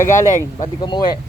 Kagaling, ba't di ka umuwi?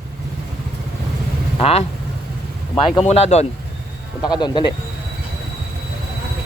Ha? Kumain ka muna doon. Punta ka doon, dali.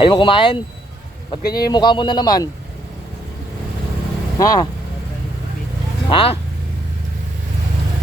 Ayaw mo kumain? Ba't ganyan yung mukha mo na naman? Ha? Ha?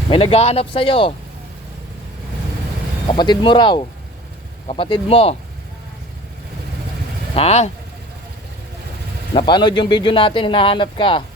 May naghahanap sa'yo. Kapatid mo raw. Kapatid mo. Ha? Napanood yung video natin, hinahanap ka.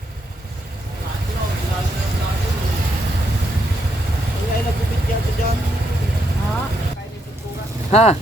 Ha?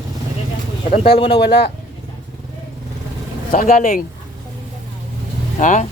Ba't ang tagal mo na wala? Saan galing? Ha?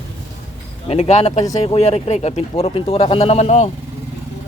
May naghahanap kasi sa'yo Kuya Rick Rick. Ay, pin- puro pintura ka na naman oh.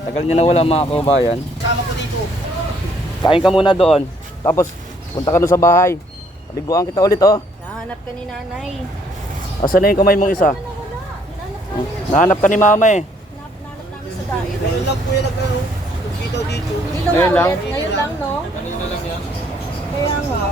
Tagal niya na wala mga kabayan. Kain ka muna doon. Tapos punta ka doon sa bahay. Paliguan kita ulit oh. Nahanap ka ni nanay. Asan na yung kamay mong isa? Nahanap ka ni mama eh. Hanap, nahanap namin sa dait. Ngayon lang po yung dito dito. Dito Ngayon nga lang? ulit. Ngayon lang, no? Kaya nga.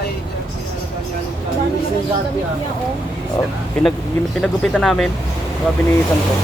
Naman yung damit niya, oh. Oh, pinag, pinagupitan namin. Kaya binihisan ko.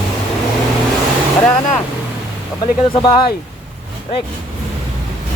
Tara ka na. Pabalik ka doon sa bahay. Rick.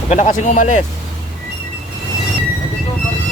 Huwag ka na kasing umalis.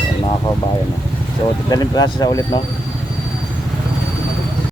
Ayan, mga kabayan. No? So, dalhin pa sa ulit, no?